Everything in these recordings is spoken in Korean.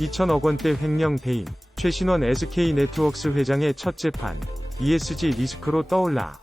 2천억 원대 횡령 배임, 최신원 SK 네트워크스 회장의 첫 재판, ESG 리스크로 떠올라.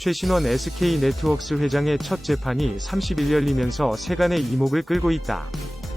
최신원 SK 네트워크스 회장의 첫 재판이 30일 열리면서 세간의 이목을 끌고 있다.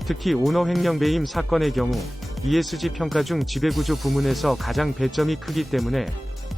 특히 오너 횡령 배임 사건의 경우 ESG 평가 중 지배구조 부문에서 가장 배점이 크기 때문에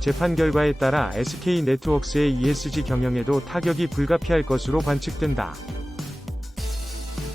재판 결과에 따라 SK 네트워크스의 ESG 경영에도 타격이 불가피할 것으로 관측된다.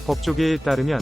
법조계에 따르면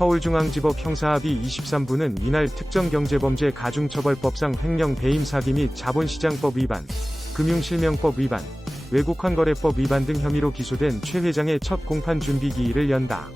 서울중앙지법 형사합의 23부는 이날 특정경제범죄 가중처벌법상 횡령 배임 사기 및 자본시장법 위반, 금융실명법 위반, 외국환 거래법 위반 등 혐의로 기소된 최 회장의 첫 공판 준비 기일을 연다.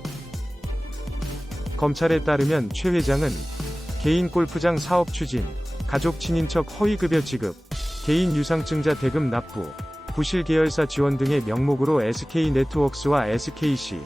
검찰에 따르면 최 회장은 개인 골프장 사업 추진, 가족 친인척 허위급여 지급, 개인 유상증자 대금 납부, 부실 계열사 지원 등의 명목으로 SK 네트워크스와 SKC,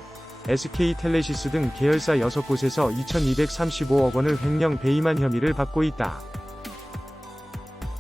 SK 텔레시스 등 계열사 6곳에서 2235억 원을 횡령 배임한 혐의를 받고 있다.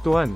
또한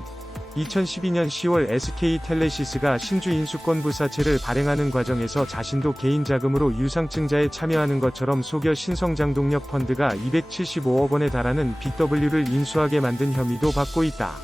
2012년 10월 SK 텔레시스가 신주 인수권 부사채를 발행하는 과정에서 자신도 개인 자금으로 유상증자에 참여하는 것처럼 속여 신성장동력 펀드가 275억 원에 달하는 BW를 인수하게 만든 혐의도 받고 있다.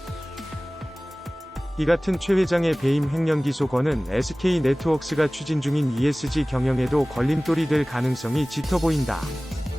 이 같은 최 회장의 배임 횡령 기소건은 SK 네트워크스가 추진 중인 ESG 경영에도 걸림돌이 될 가능성이 짙어 보인다.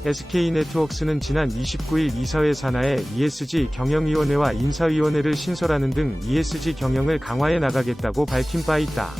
SK 네트워크스는 지난 29일 이사회 산하에 ESG 경영위원회와 인사위원회를 신설하는 등 ESG 경영을 강화해 나가겠다고 밝힌 바 있다.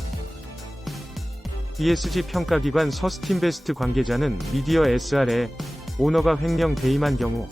ESG 평가기관 서스틴베스트 관계자는 미디어 SR에 오너가 횡령 배임한 경우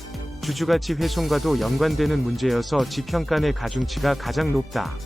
주주가치 훼손과도 연관되는 문제여서 지평가 내 가중치가 가장 높다.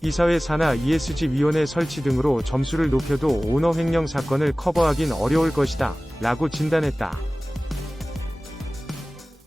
이사회 산하 ESG 위원회 설치 등으로 점수를 높여도 오너 횡령 사건을 커버하긴 어려울 것이다. 라고 진단했다.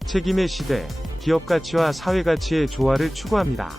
책임의 시대, 기업 가치와 사회 가치의 조화를 추구합니다.